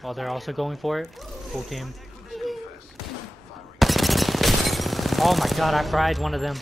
While they're also going for it. Full team. Oh my god, I fried one of them.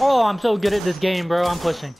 Oh, I'm so good at this game, bro. I'm pushing.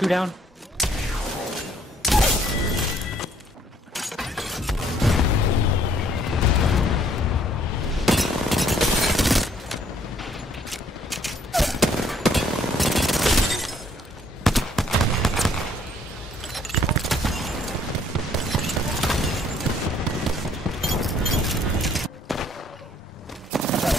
Two down.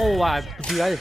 Oh, I, dude, I